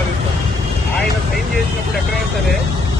పరిపాలిస్తారు ఆయన సైన్ చేసినప్పుడు ఎక్కడైనా సరే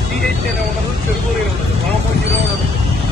సిహెచ్ ఉండదు చెరుకూరు ఉండదు రామోజీరావు ఉండదు.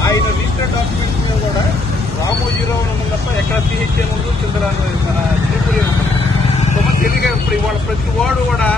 ఆయన రిజిస్టర్ డాక్యుమెంట్స్ మీద కూడా రామోజీరావు అని ఉండదు తప్ప ఎక్కడ సిహెచ్ఏ ఉండదు చంద్ర మన ఉండదు. సో మనకు ఇప్పుడు ఇవాళ ప్రతి వాడు కూడా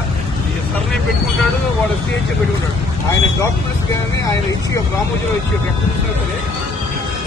సర్నే పెట్టుకుంటాడు వాడు సిహెచ్ పెట్టుకుంటాడు. ఆయన డాక్యుమెంట్స్ కానీ ఆయన ఇచ్చి రామోజీరావు ఇచ్చి ఒక ఎక్కడ చూసినా సరే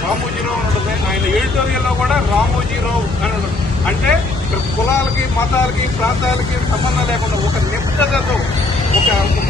రామోజీరావు అని ఉంటుంది ఆయన ఎడిటోరియల్లో కూడా రామోజీరావు అని ఉంటుంది అంటే ఇక్కడ కులాలకి మతాలకి ప్రాంతాలకి సంబంధం నిబద్ధతతో ఒక ఒక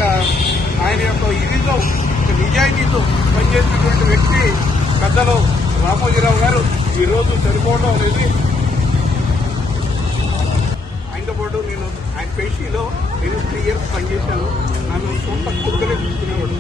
ఆయన యొక్క ఇదితో ఒక నిజాయితీతో పనిచేసినటువంటి వ్యక్తి పెద్దలు రామోజీరావు గారు ఈరోజు చనిపోవడం అనేది ఆయనతో పాటు నేను ఆయన పేషీలో నేను త్రీ ఇయర్స్ పనిచేశాను నన్ను సొంత కుక్కలే చూసుకునేవాడు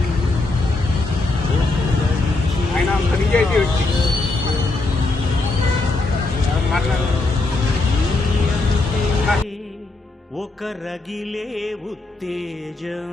ఆయన అంత నిజాయితీ వ్యక్తి. ఒక రగిలే ఉత్తేజం.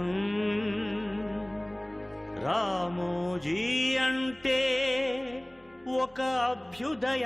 రామోజీ అంటే ఒక అభ్యుదయావేశం.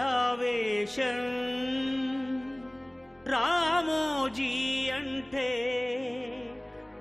రామోజీ అంటే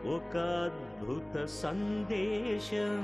ఒక అద్భుత సందేశం.